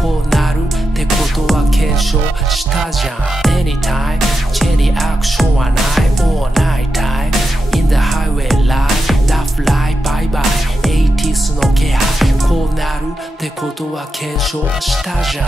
こうなるってことは検証したじゃん。Anytime チェにアクションはない。or night time In the highway life Laugh lie bye bye. 80s の気配。こうなるってことは検証したじゃん。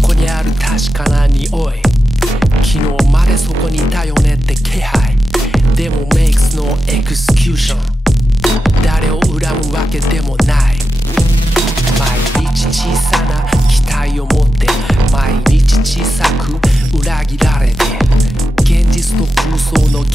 ここにある確かな匂い。昨日までそこにいたよねって気配。でも makes no execution.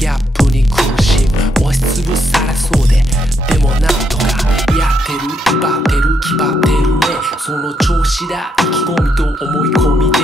ギャップに苦しむ。押しつぶされそうで。でもなんとかやってる。奪ってる。決まってる。ねその調子だ。意気込みと思い込みで。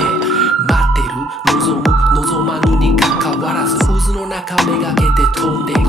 待ってる。望む。望まぬにかかわらず。渦の中めがけて飛んでいく。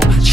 soul.